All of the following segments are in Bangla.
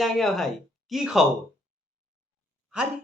জাঙ্গিয়া ভাই, কি খবর? আরে,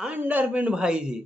আন্ডারপ্যান্ট ভাই যে।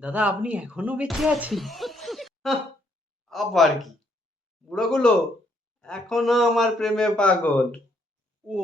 দাদা, আপনি এখনও বেঁচে আছেন? আবার কি? বুড়োগুলো, এখনও আমার প্রেমে পাগল। ও,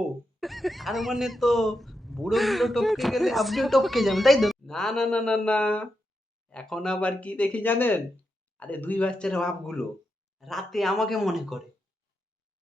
তার মানে তো বুড়োগুলো টপকে গেলে আপনিও টপকে যাবেন তাই তো? না না না না না। এখন আবার কি দেখি জানেন? আরে, দুই বাচ্চার বাপগুলো, রাতে আমাকে মনে করে।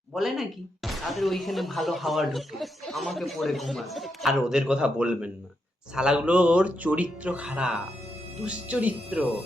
বলে নাকি? তাদের ওইখানে ভালো হাওয়া ঢুকে। আমাকে পড়ে ঘুমায়। আর ওদের কথা বলবেন না। শালাগুলোর চরিত্র খারাপ। দুশ্চরিত্র।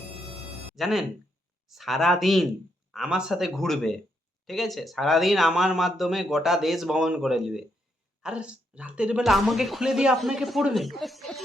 জানেন? সারাদিন আমার সাথে ঘুরবে। ঠিক আছে? সারাদিন আমার মাধ্যমে গোটা দেশ ভ্রমণ করে নেবে। আর রাতের বেলা আমাকে খুলে দিয়ে আপনাকে পড়বে?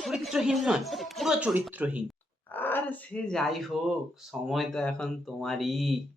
চরিত্রহীন নয়, পুরো চরিত্রহীন। আর সে যাই হোক, সময় তো এখন তোমারই।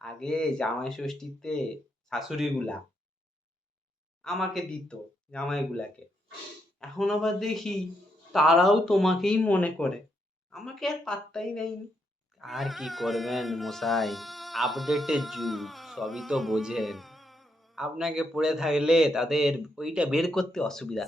আগে জামাই ষষ্ঠীতে শাশুড়িগুলা আমাকে দিত জামাইগুলাকে। এখন আবার দেখি তারাও তোমাকেই মনে করে। আমাকে আর পাত্তাই দেয়নি। আর কি করবেন মশাই? আপডেটের যুগ সবই তো বোঝেন। আপনাকে পড়ে থাকলে তাদের ওইটা বের করতে অসুবিধা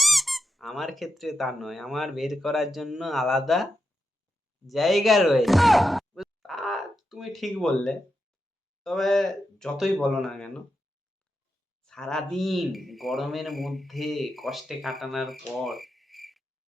আমার ক্ষেত্রে তা নয় আমার বের করার জন্য আলাদা জায়গা রয়েছে। তুমি ঠিক বললে। তবে যতই বলো না কেন, সারাদিন গরমের মধ্যে কষ্টে কাটানোর পর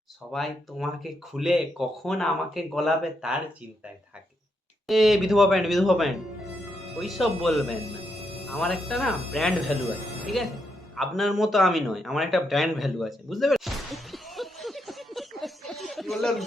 সবাই তোমাকে খুলে কখন আমাকে গলাবে তার চিন্তায় থাকে। এ বিধবা প্যান্ট বিধবা প্যান্ট, ওইসব বলবেন না। আমার একটা না ব্র্যান্ড ভ্যালু আছে, ঠিক আছে? আপনার মতো আমি নয়, আমার একটা ব্র্যান্ড ভ্যালু আছে, বুঝতে পেরেছেন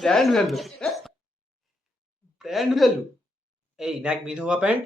ব্র্যান্ড ভ্যালু ব্র্যান্ড ভ্যালু এই নাক বিধবা প্যান্ট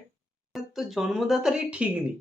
তো জন্মদাতারই ঠিক নেই।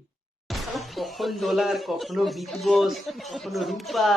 কখন ডলার, কখনো বিগ বস কখনো রূপা,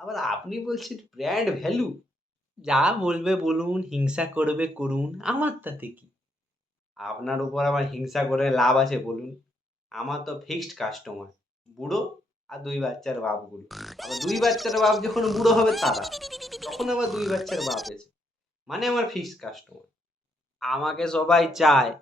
আবার আপনি বলছেন ব্র্যান্ড ভ্যালু যা বলবে বলুন, হিংসা করবে করুন, আমার তাতে কি? আপনার উপর আবার হিংসা করে লাভ আছে বলুন। আমার তো ফিক্সড কাস্টমার বুড়ো আর দুই বাচ্চার বাপগুলো আবার দুই বাচ্চার বাপ যখন বুড়ো হবে তারা, তখন আবার দুই বাচ্চার বাপ এসে মানে আমার ফিক্সড কাস্টমার আমাকে সবাই চায়,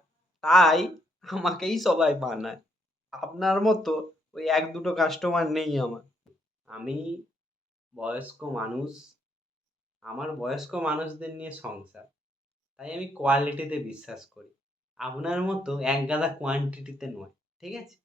তাই আমাকেই সবাই বানায়। আপনার মতো ওই এক দুটো কাস্টমার নেই আমার। আমি বয়স্ক মানুষ, আমার বয়স্ক মানুষদের নিয়ে সংসার। তাই আমি কোয়ালিটিতে বিশ্বাস করি। আপনার মতো এক গাদা কোয়ান্টিটিতে নয়, ঠিক আছে?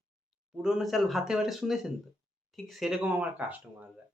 পুরোনো চাল ভাতে বাটে শুনেছেন তো? ঠিক সেরকম আমার কাস্টমাররা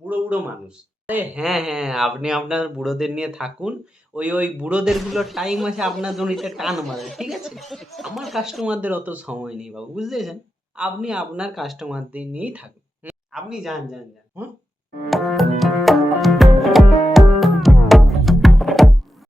বুড়ো বুড়ো মানুষ। আরে হ্যাঁ হ্যাঁ আপনি আপনার বুড়োদের নিয়ে থাকুন। ওই ওই বুড়োদেরগুলো টাইম আছে আপনার জমিতে টান মারে ঠিক আছে? আমার কাস্টমারদের অত সময় নেই বাবু, বুঝতে পেরেছেন? আপনি আপনার কাস্টমারদের নিয়েই থাকুন। আপনি যান যান যান। হুম?